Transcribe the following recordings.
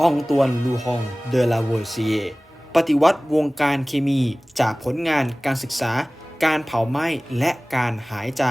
อองตวนลูฮองเดลาเวอร์ซียปฏิวัติวงการเคมีจากผลงานการศึกษา การเผาไหม้และการหายใจ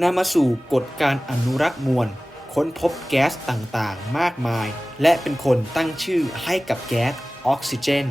นำมาสู่กฎการอนุรักษ์มวล ค้นพบแก๊สต่างๆ มากมาย และเป็นคนตั้งชื่อให้กับแก๊สออกซิเจน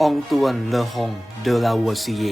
อองตวนเลอฮองเดลาวัวซีเย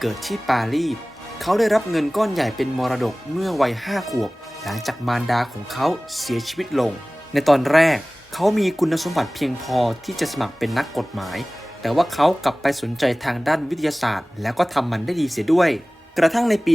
เกิดที่ปารีส เขาได้รับเงินก้อนใหญ่เป็นมรดกเมื่อวัยห้าขวบ หลังจากมารดาของเขาเสียชีวิตลง ในตอนแรกเขามีคุณสมบัติเพียงพอที่จะสมัครเป็นนักกฎหมาย แต่ว่าเขากลับไปสนใจทางด้านวิทยาศาสตร์ แล้วก็ทำมันได้ดีเสียด้วย กระทั่งในปี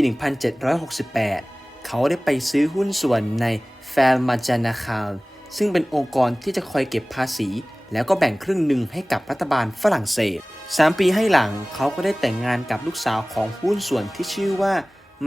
1768 เขาได้ไปซื้อหุ้นส่วนในแฟลมาจานาคาลซึ่งเป็นองค์กรที่จะคอยเก็บภาษี แล้วก็แบ่งครึ่งหนึ่งให้กับรัฐบาลฝรั่งเศส 3 ปีให้หลังเขาก็ได้แต่งงานกับลูกสาวของหุ้นส่วนที่ชื่อว่า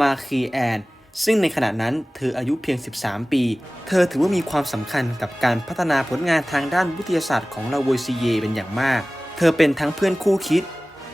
มาคีแอนซึ่งในขณะนั้นเธออายุเพียง 13 ปี เธอถือว่ามีความสำคัญกับการพัฒนาผลงานทางด้านวิทยาศาสตร์ของลาโวซีเยเป็นอย่างมาก เธอเป็นทั้งเพื่อนคู่คิด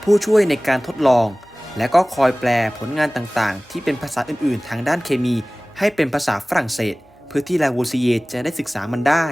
ผู้ช่วยในการทดลอง และก็คอยแปลผลงานต่างๆ ที่เป็นภาษาอื่นๆ ทางด้านเคมี ให้เป็นภาษาฝรั่งเศส เพื่อที่ลาโวซีเยจะได้ศึกษามันได้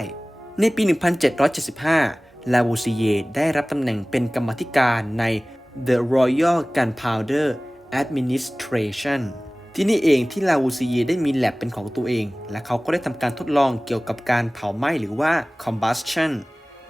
ในปี 1775 ลาโวซีเยได้รับตำแหน่งเป็นกรรมธิการใน The Royal Gunpowder Administration ที่นี่เองที่ลาวูซีเยได้มีแลบเป็นของตัวเอง และเขาก็ได้ทำการทดลองเกี่ยวกับการเผาไหม้หรือว่า combustion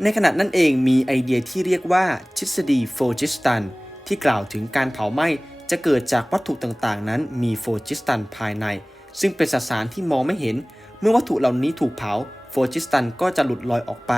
ในขณะนั้นเองมีไอเดียที่เรียกว่าทฤษฎีโฟจิสตันที่กล่าวถึงการเผาไหม้จะเกิดจากวัตถุต่างๆ นั้นมีโฟจิสตันภายใน ซึ่งเป็นสสารที่มองไม่เห็น เมื่อวัตถุเหล่านี้ถูกเผา ฟจิสตันก็จะหลุดลอยออกไป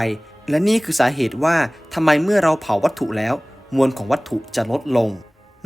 และนี่คือสาเหตุว่าทำไมเมื่อเราเผาวัตถุแล้ว มวลของวัตถุจะลดลง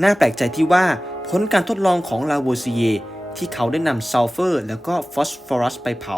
น่าแปลกใจที่ว่าผลการทดลองของลาโวซีเยที่เขาได้นำซัลเฟอร์ แล้วก็ฟอสฟอรัสไปเผา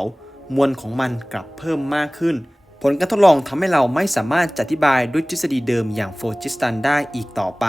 มวลของมันกลับเพิ่มมากขึ้น ผลการทดลองทำให้เราไม่สามารถจะอธิบายด้วยทฤษฎีเดิมอย่างโฟจิสตันได้อีกต่อไป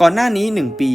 ก่อนหน้านี้ 1 ปี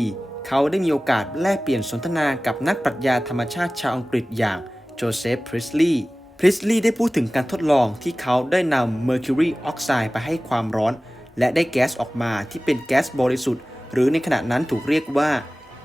เขาได้มีโอกาสแลกเปลี่ยนสนทนากับนักปรัชญาธรรมชาติชาวอังกฤษอย่างโจเซฟพริสลีย์ พริสลีย์ได้พูดถึงการทดลองที่เขาได้นำเมอร์คิวรีออกไซด์ไปให้ความร้อน และได้แก๊สออกมาที่เป็นแก๊สบริสุทธิ์ หรือในขณะนั้นถูกเรียกว่า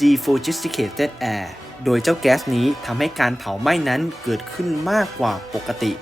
dephlogisticated air โดยเจ้าแก๊สนี้ทำให้การเผาไหม้นั้นเกิดขึ้นมากกว่าปกติ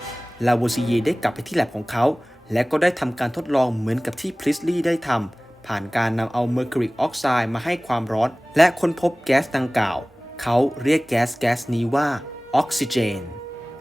ลาโวซีเยได้กลับไปที่แลบของเขา และก็ได้ทำการทดลองเหมือนกับที่พริสลีย์ได้ทำผ่านการนำเอาเมอร์คิวริกออกไซด์มาให้ความร้อน และค้นพบแก๊สดังกล่าว เขาเรียกแก๊สแก๊สนี้ว่าออกซิเจน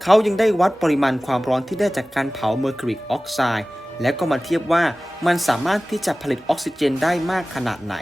เขายังได้วัดปริมาณความร้อนที่ได้จากการเผาเมอร์คิวริกออกไซด์และก็มาเทียบว่ามันสามารถที่จะผลิตออกซิเจนได้มากขนาดไหน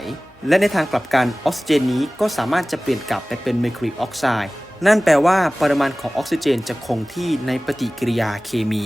และในทางกลับกันออกซิเจนนี้ก็สามารถจะเปลี่ยนกลับไปเป็นเมอร์คิวริกออกไซด์นั่นแปลว่าปริมาณของออกซิเจนจะคงที่ในปฏิกิริยาเคมี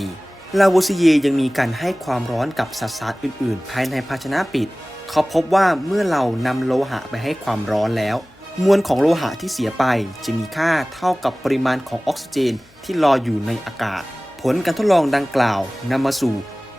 ลาโวซิเยยังมีการให้ความร้อนกับสสารอื่น ๆ ภายในภาชนะปิด เขาพบว่าเมื่อเรานำโลหะไปให้ความร้อนแล้ว มวลของโลหะที่เสียไปจะมีค่าเท่ากับปริมาณของออกซิเจนที่ลอยอยู่ในอากาศ ผลการทดลองดังกล่าวนำมาสู่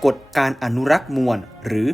กฎการอนุรักษ์มวล หรือ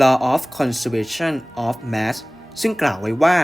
law of conservation of mass ซึ่งกล่าวไว้ว่า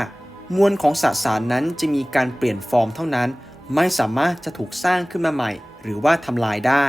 มวลของสสารนั้นจะมีการเปลี่ยนฟอร์มเท่านั้น ไม่สามารถจะถูกสร้างขึ้นมาใหม่ หรือว่าทำลายได้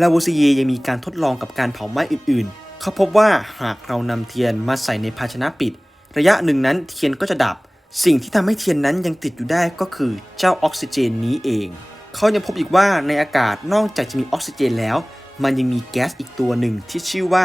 ลาโวซีเยยังมีการทดลองกับการเผาไหม้อื่นๆ เขาพบว่าหากเรานำเทียนมาใส่ในภาชนะปิด ระยะหนึ่งนั้นเทียนก็จะดับ สิ่งที่ทำให้เทียนนั้นยังติดอยู่ได้ก็คือเจ้าออกซิเจนนี้เอง เขายังพบอีกว่าในอากาศนอกจากจะมีออกซิเจนแล้ว มันยังมีแก๊สอีกตัวหนึ่งที่ชื่อว่า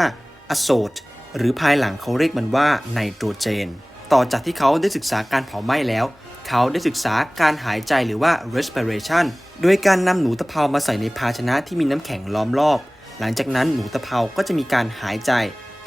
อะโซตหรือภายหลังเขาเรียกมันว่าไนโตรเจน ต่อจากที่เขาได้ศึกษาการเผาไหม้แล้ว เขาได้ศึกษาการหายใจหรือว่า respiration โดยการนำหนูตะเภามาใส่ในภาชนะที่มีน้ำแข็งล้อมรอบ หลังจากนั้นหนูตะเภาก็จะมีการหายใจ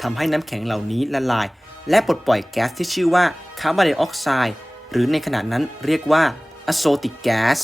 ทำให้น้ำแข็งเหล่านี้ละลาย และปลดปล่อยแก๊สที่ชื่อว่าคาร์บอนไดออกไซด์หรือในขณะนั้นเรียกว่า azotic gas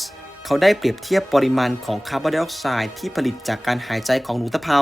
เขาได้เปรียบเทียบปริมาณของคาร์บอนไดออกไซด์ที่ผลิตจากการหายใจของหนูตะเภา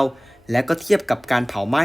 และก็เทียบกับการเผาไหม้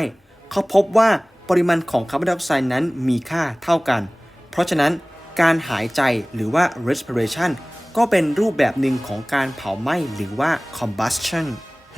เขาพบว่าปริมาณของคาร์บอนไดออกไซด์นั้นมีค่าเท่ากัน เพราะฉะนั้นการหายใจหรือว่า respiration ก็เป็นรูปแบบหนึ่งของการเผาไหม้หรือว่า combustion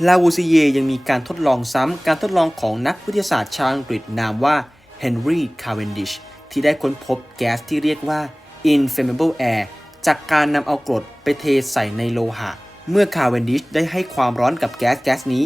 ลาวูซีเยยังมีการทดลองซ้ำการทดลองของนักวิทยาศาสตร์ชาวอังกฤษนามว่า Henry Cavendish ที่ได้ค้นพบแก๊สที่เรียกว่า inflammable air จากการนำเอากรดไปเทใส่ในโลหะ เมื่อคาร์เวนดิชได้ให้ความร้อนกับแก๊สแก๊สนี้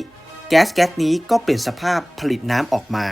แก๊สแก๊สนี้ก็เปลี่ยนสภาพผลิตน้ำออกมา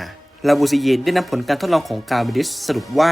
ลาวูซิเยได้นำผลการทดลองของคาร์เวนดิชสรุปว่า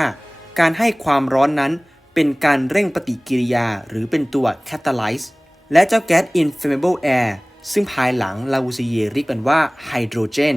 การให้ความร้อนนั้นเป็นการเร่งปฏิกิริยาหรือเป็นตัว catalyze และเจ้าแก๊ส inflammable air ซึ่งภายหลังลาวูซิเยเรียกกันว่าไฮโดรเจน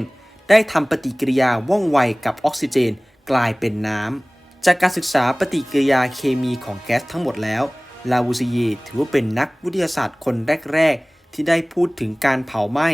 ได้ทำปฏิกิริยาว่องไวกับออกซิเจนกลายเป็นน้ำ จากการศึกษาปฏิกิริยาเคมีของแก๊สทั้งหมดแล้ว ลาวูซิเยถือว่าเป็นนักวิทยาศาสตร์คนแรก ๆ ที่ได้พูดถึงการเผาไหม้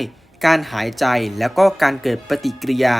การหายใจ แล้วก็การเกิดปฏิกิริยา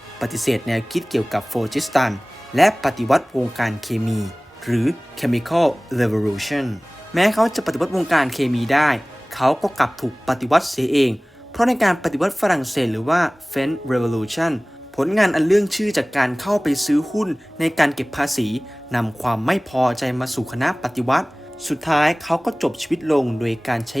ปฏิเสธแนวคิดเกี่ยวกับโฟจิสตัน และปฏิวัติวงการเคมี หรือ chemical revolution แม้เขาจะปฏิวัติวงการเคมีได้ เขาก็กลับถูกปฏิวัติเสียเอง เพราะในการปฏิวัติฝรั่งเศสหรือว่า French Revolution ผลงานอันเรื่องชื่อจากการเข้าไปซื้อหุ้นในการเก็บภาษีนำความไม่พอใจมาสู่คณะปฏิวัติ สุดท้ายเขาก็จบชีวิตลงโดยการใช้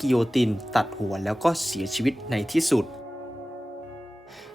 กิโยติน ตัดหัวแล้วก็เสียชีวิตในที่สุด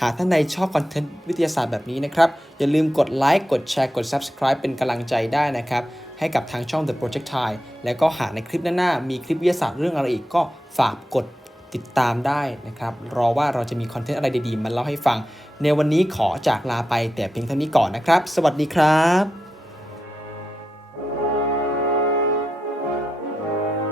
หากท่านใดชอบคอนเทนต์วิทยาศาสตร์แบบนี้นะครับ อย่าลืมกดไลค์กดแชร์กด Subscribe เป็นกำลังใจได้นะครับ ให้กับทางช่อง The Project Thai แล้วก็หากในคลิปหน้าๆมีคลิปวิทยาศาสตร์เรื่องอะไรอีกก็ฝากกด ติดตามได้นะครับ รอว่าเราจะมีคอนเทนต์อะไรดีๆ มาเล่าให้ฟัง ในวันนี้ขอจากลาไปแต่เพียงเท่านี้ก่อนนะครับ สวัสดีครับ